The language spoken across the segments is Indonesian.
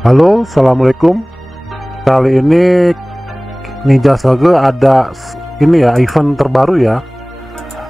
Halo, assalamualaikum. Kali ini Ninja Saga ada ini ya event terbaru ya.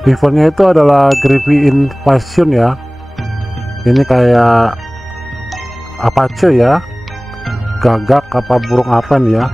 Eventnya itu adalah Griffy Invasion ya. Ini kayak Apache ya, gagak apa burung apa nih ya.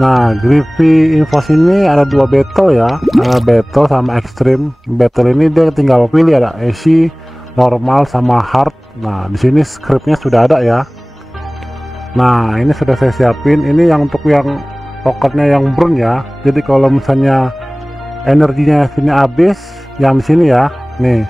Nah, Griffy Invasion ini ada dua battle ya, ada battle sama extreme. Battle ini dia tinggal pilih ada easy, normal sama hard. Nah, di sini scriptnya sudah ada ya. Nah, ini sudah saya siapin. Ini yang untuk yang tokennya yang burn ya. Jadi kalau misalnya energinya sini habis, yang di sini ya, nih.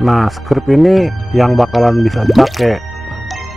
Nah, script ini yang bakalan bisa dipakai.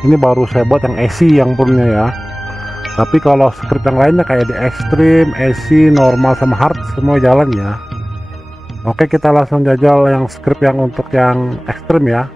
Ini baru saya buat yang AC yang burnnya ya. Tapi kalau script yang lainnya kayak di extreme, AC, normal sama hard semua jalan ya. Oke, kita langsung jajal yang script yang untuk yang ekstrim ya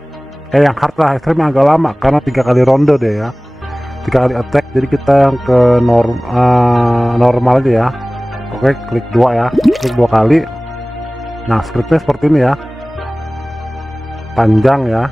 eh yang hard lah ekstrim agak lama karena tiga kali ronde deh ya. Tiga kali attack jadi kita yang ke norm eh, normal aja ya. Oke klik dua ya. Klik dua kali. Nah scriptnya seperti ini ya. Panjang ya.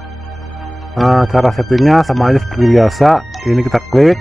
Eh, cara settingnya sama aja seperti biasa. Ini kita klik.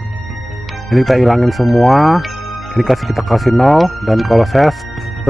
Ini kita hilangin semua. Ini kasih kita kasih nol. Dan kalau saya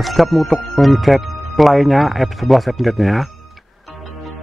setiap untuk mencet playnya F11 saya pencetnya ya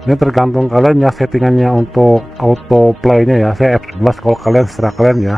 ini tergantung kalian ya settingannya untuk auto playnya ya. Saya F11 kalau kalian serah kalian ya.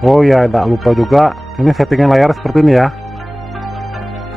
Oh ya tidak lupa juga ini settingan layar seperti ini ya.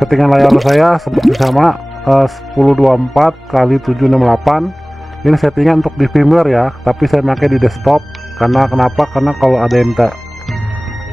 Settingan layar saya seperti sama eh, 1024 kali 768 ini settingan untuk di firmware ya tapi saya pakai di desktop. Karena kenapa? Karena kalau ada yang tak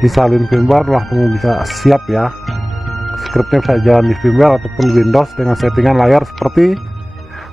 disalin firmware langsung bisa siap ya. Scriptnya bisa jalan di firmware ataupun Windows dengan settingan layar seperti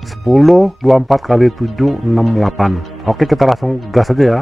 10 24 kali 7 68 oke kita langsung gas aja ya.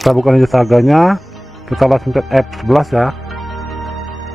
Kita buka aja saganya. Kita langsung cek F11 ya.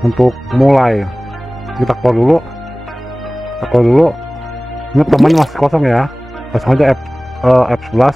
Untuk mulai. Kita keluar dulu. Kita keluar dulu. Ini temannya masih kosong ya. Langsung aja F, eh, F11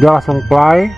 dia langsung play.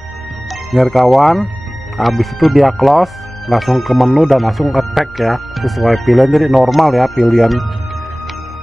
Nyari kawan. Habis itu dia close. Langsung ke menu dan langsung attack ya. Sesuai pilihan. Jadi normal ya pilihan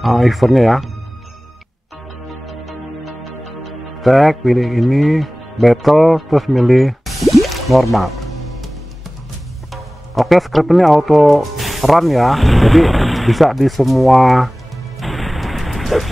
uh, eventnya ya. Cek pilih ini battle terus milih normal. Oke script ini auto run ya. Jadi bisa di semua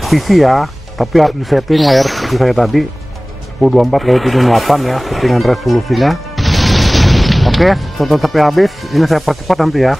PC ya. Tapi harus di setting layar seperti saya tadi. 1024 kali 78 ya settingan resolusinya. Oke tonton sampai habis. Ini saya percepat nanti ya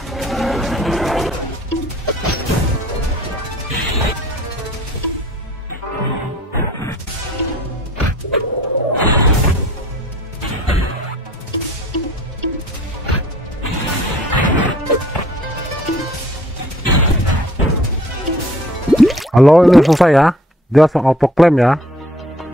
Halo ini selesai ya. Dia langsung auto claim ya.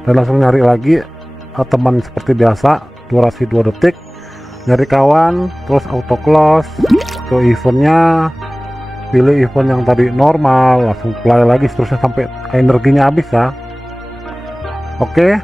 Dan langsung nyari lagi eh, teman seperti biasa durasi 2 detik. Nyari kawan terus auto close ke eventnya. Pilih event yang tadi normal langsung play lagi seterusnya sampai energinya habis ya. Oke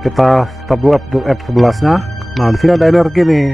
kita stop dulu F, 11 nya nah di sini ada energi nih.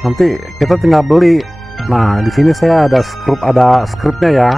Nanti kita tinggal beli. Nah di sini saya ada script ada scriptnya ya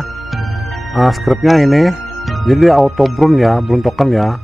nah, scriptnya ini jadi auto burn ya burn token ya.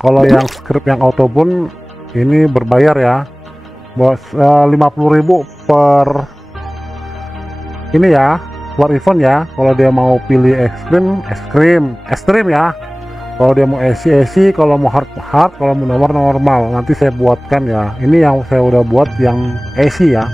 Kalau yang script yang auto burn ini berbayar ya. Bos eh, 50.000 per ini ya per event ya. Kalau dia mau pilih ekstrim ekstrim ekstrim ya. Kalau dia mau AC AC kalau mau hard hard kalau mau nomor normal nanti saya buatkan ya. Ini yang saya udah buat yang AC ya.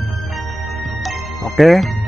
Oke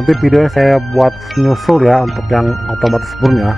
nanti videonya saya buat nyusul ya untuk yang otomatis burn ya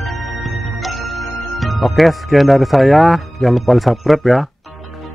oke sekian dari saya. Jangan lupa di subscribe ya.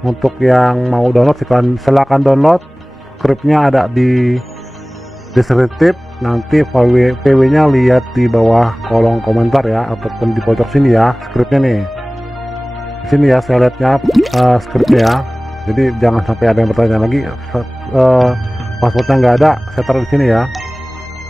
Untuk yang mau download silakan silakan download. Scriptnya ada di deskriptif. Nanti PW, PW nya lihat di bawah kolom komentar ya ataupun di pojok sini ya scriptnya nih. Di sini ya saya lihatnya uh, scriptnya ya. Jadi jangan sampai ada yang bertanya lagi. Uh, passwordnya nggak ada saya taruh di sini ya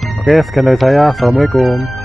Oke, sekian dari saya. Assalamualaikum.